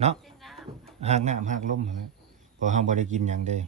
เนาะหากน้ำหากลมนแหละพอเฮาบ่ได้กินหยังเด้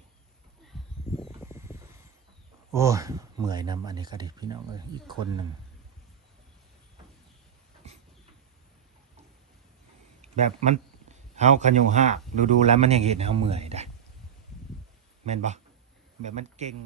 โอ้ยเมื่อยนํอันนี้ก็ดิพี่น้องเอ้ยอีกคนหนึ่งแบบมันเฮาขยงหากดูดูแล้วมันยังเห็นเฮาเมื่อยได้แม่นบ่แบบมันเก่ง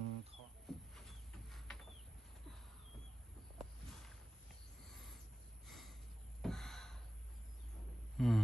อืม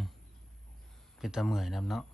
เป็นตาเมื่อยนำเนาะ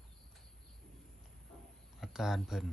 อาการเพิ่น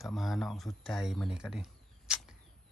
กลับมาน้องสุดใจมือนี้ก็ดิ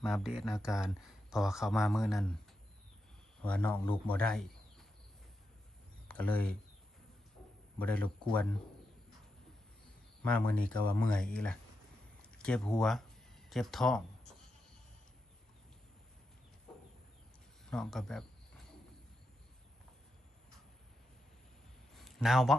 มาอัปเดตอาการเพราะว่าเขามาเมื้อนั้นว่าน้องลูกบ่ได้ ก็เลยบ่ได้รบกวน มาเมื้อนี้ก็ว่าเมื่อยอีกแหละเจ็บหัว เจ็บท้องน้องก็แบบ หนาวบ่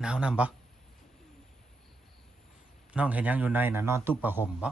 หนาวนำบ่น้องเห็นยังอยู่ในน่ะนอนตุ๊บประห่มบ่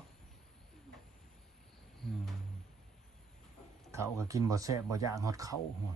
เขาก็กินบ่แซ่บบ่อยากฮอดเขาหัว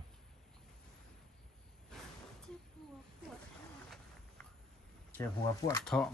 เจ็บหัวปวดท้อง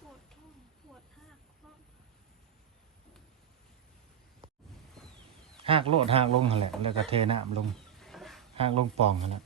หัวปวดหักหากโลดหากลงหั่นแหละแล้วก็เทน้ำลงากลงปองนแหละ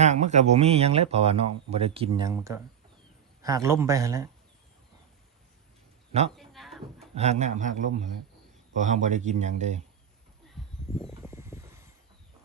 หากมันก็บ่มียังแล้วเพราะว่าน้องบ่ได้กินยังมันก็หากล้มไปแหละเนาะหากน้ำหากล้มและเพราะเฮาบ่ได้กินยังเด้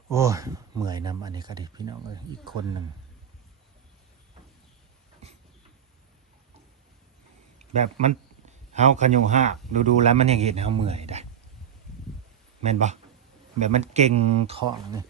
โอ้ยเมื่อยนำอันนี้ก็ดิพี่น้องเอ้ยอีกคนหนึ่ง แบบมันเฮาขยงหากดูดูแล้วมันยังเห็นเฮาเมื่อยได้แม่นบ่แบบมันเก่งท้องนี่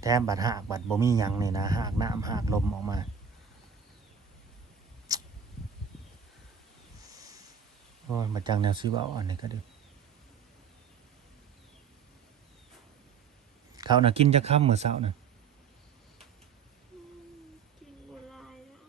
แถมบัดหากบัดบ่มียังเนี่ยนะหากน้ำหากลมออกมา โอ้ยมาจังแนวซื้อเบาอันนี้ก็ดีเขาวน่ะกินจะค่ำมื้อเช้าน่ะำกินบัวลายแล้ว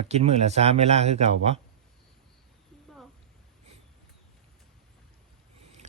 หากกินมื้อละ3เวลาคือเก่าบ่บอก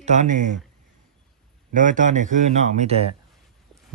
ตอนนี้ โดยตอนนี้คือน้องมีแต่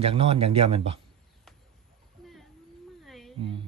อยากนอนอย่างเดียวแม่นบ่แม่มันเมื่อยอืม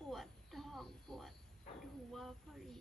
ปวดท้องปวดหัวพอดี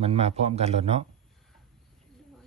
มันมาพร้อมกันโลดเนาะด้วย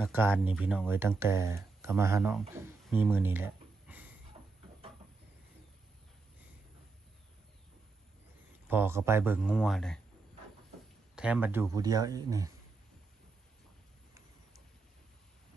อาการนี่พี่น้องเอ้ยตั้งแต่เข้ามาหาน้องมีมื้อนี้แหละ พอก็ไปเบิ่งงัวเลยแถมบัดอยู่ผู้เดียวอีกนี่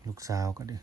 ลูกสาวก็ดิ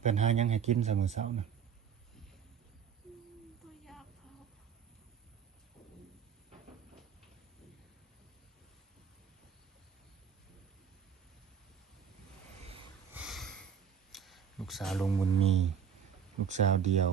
เป็นหายังให้กินเสมอเช้านะตัวยากเขาลูกสาวลงบุญ มีลูกสาวเดียว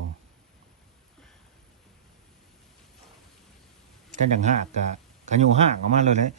กันอย่างหากกะขยูหากออกมาเลยเลย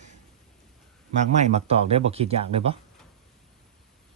หมากไหม้หมากตอกได้บอกคิดอยากเลยปะ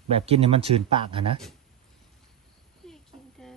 แบบกินให้มันชื่นปากอะนะไม่กินแต่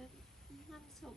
น้ำสุก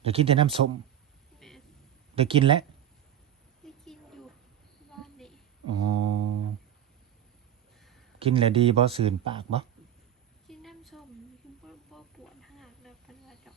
เดี๋ยวกินแต่น้ำส้มแม่เดี๋ยวกินแล้วไม่กินอยู่บ้านนี้อ๋อกินแล้วดีบ่สื่นปากบ่กินน้ำส้มกินปวดปวดหักแล้วเป็นว่าดอก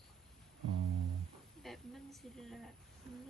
อ๋อ แบบมันสิเลือด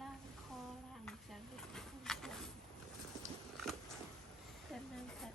ล่างคอล่างจะเลือดแต่มันแบบ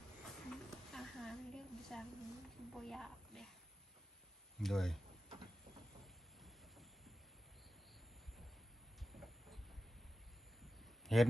อาหารเรื่องจังมันบ่อยากเนี่ยด้วยเห็น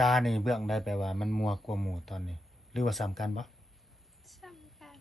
ตานี่เบื้องได้แปลว่า มันมัวกว่าหมูตอนนี้ หรือว่าสำคัญบ่สำคัญ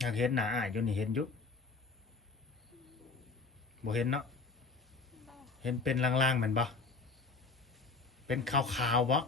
อยากเห็นหน้าอ้ายอยู่นี่เห็นอยู่บ่เห็นเนาะบ่ เห็นเป็นล่างๆเหมือนบ่เป็นขาวๆบ่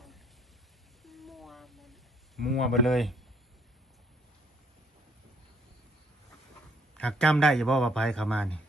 มัวมันมั่วไปเลยหักจำได้อยู่บ่ว่าไปเข้ามานี่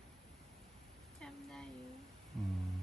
จำได้อยู่อืม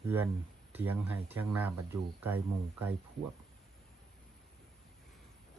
เฮือนเทียงให้เทียงนาบัดอยู่ไกลหมู่ไกลพวก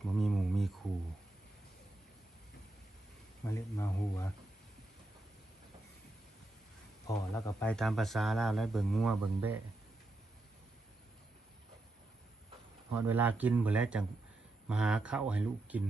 บ่มีหมู่มีครู มาเล่นมาหัวพอแล้วก็ไปตามภาษาแล้วแล้วเบิ่งงัวเบิ่งแบะฮอดเวลากินเพิ่นแล้วจังมาหาข้าวให้ลูกกิน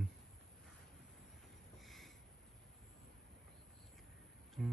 อื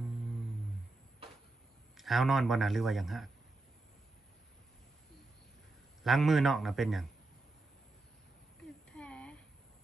มหาวนอนบ่น่ะหรือว่าหยังฮะล้างมือนอกน่ะเป็นหยังเป็นแผล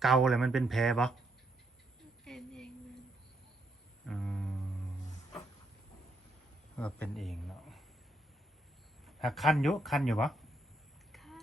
เกาเลยมันเป็นแผลบ่ ว่าเป็นเองเนาะหักคันอยู่คันอยู่บ่ค่ะ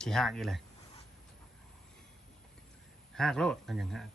สิหักอีเลยหักโลดกันอย่างหัก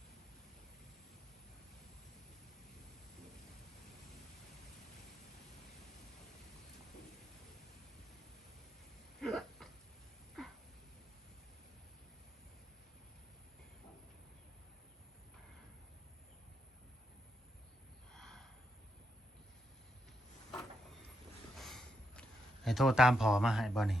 ให้โทรตามพอมาให้บ่นี่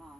บอก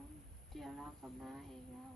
เดี๋ยวเรากลับมาเองแล้ว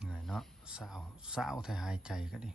เหนื่อยเนาะสาวสาวแต่หายใจก็ดิ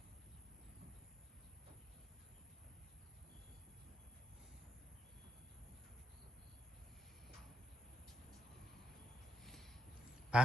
ปะ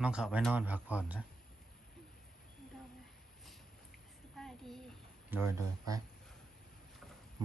น้องเขาไปนอนพักผ่อนซะโดยสบายดีโดยโดยไป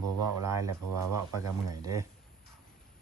บัวว่าลายแหละเพราะว่าเว่าไปกับเมื่อยเด้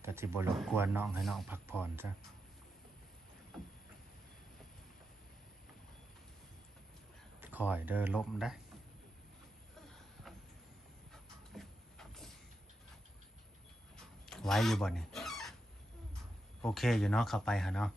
กะสิบรบกวนน้องให้น้องพักผ่อนซะคอยเดินลมได้ไว้อยู่บ่เนี่ยโอเคอยู่เนาะเข้าไปหะเนาะ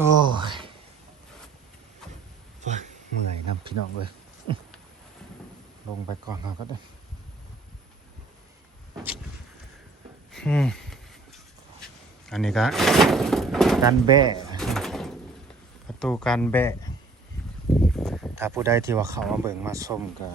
โอ้ยโอ้ยเมื่อยนำพี่น้องเลยลงไปก่อนเราก็ได้อืมอันนี้ก็กันแบะประตูกันแบะ ถ้าผู้ใดที่ว่าเขามาเบิ่งมาชมก็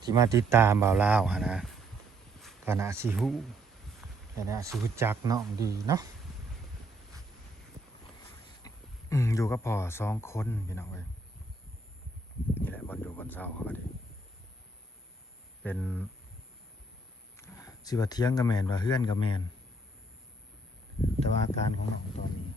ที่มาติดตามบ่าวลาวหะนะก็น่าสิฮู้ก็น่าสิฮู้จักน้องดีเนาะ อยู่กับพ่อสองคนพี่น้องเอ้ยนี่แหละบนอยู่บนเสาเขาก็ดีเป็นสิว่าเทียงกับแมนว่าเฮือนกับแมนแต่ว่าอาการของน้องตอนนี้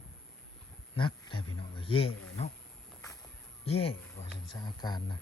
นักแน่พี่น้องเอ้ยแย่เนาะแย่ว่าสันสาอาการนะ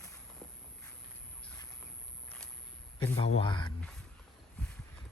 เป็นเบาหวาน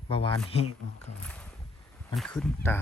เบาหวานเหงมันขึ้นตา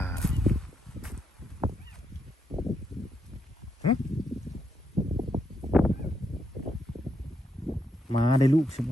มาได้ลูกใช่ไหม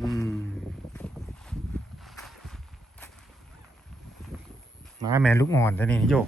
อืมมาแม่ลูกอ่อนแต่นี่โยก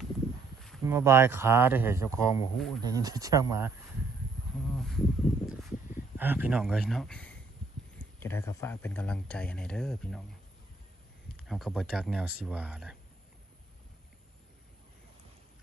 มาบายขาได้เห็นเจ้าของบ่ฮู้ได้ยินแต่เจ้าหมาอืมอะพี่น้องเอ้ยเนาะจะได้ก็ฝากเป็นกำลังใจให้เด้อพี่น้องเฮาก็บ่จักแนวสิวาแหละ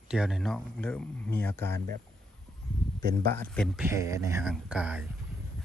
เดียวในน้องเริ่มมีอาการแบบเป็นบาดเป็นแผลในห่างกาย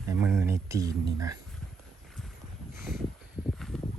ในมือในตีนนี่นะ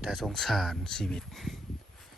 แต่สงสารชีวิต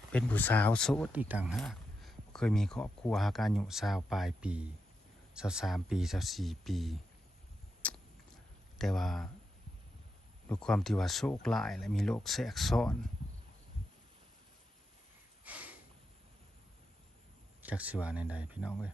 เป็นผู้สาวโสดอีกต่างหากเคยมีครอบครัวหาการอยู่สาวปลายปีสาวสามปีสาวสี่ปี แต่ว่าด้วยความที่ว่าโชคหลายและมีโรคแทรกซ้อนจักสิว่าในใดพี่น้องเว้ย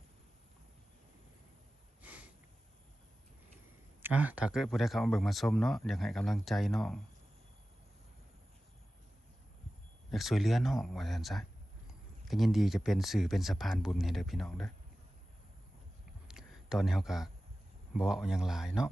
อะถ้าเกิดผู้ใดเข้ามาเบิ่งมาชมเนาะอยากให้กำลังใจน้องอยากช่วยเหลือน้องว่าซั่นซะก็ยินดีจะเป็นสื่อเป็นสะพานบุญให้เด้อพี่น้องเด้อตอนนี้เขาก็บ่เว้าหยังหลายเนาะ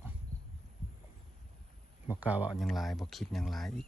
บ่กล้าเว้าหยังหลายบ่คิดหยังหลายอีก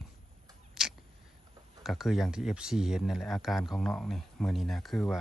ก็คืออย่างที่ FC เห็นนั่นแหละอาการของน้องนี่มื้อนี้นะคือว่า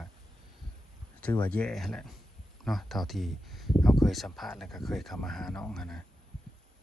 ถือว่าแย่แหละเนาะเท่าที่ เราเคยสัมภาษณ์แล้วก็เคยเข้ามาหาน้องนะ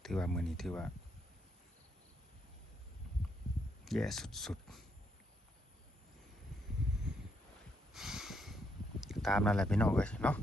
ถือว่ามือนี้ถือว่า แย่สุดๆตามนั่นแหละพี่น้องเลยเนาะ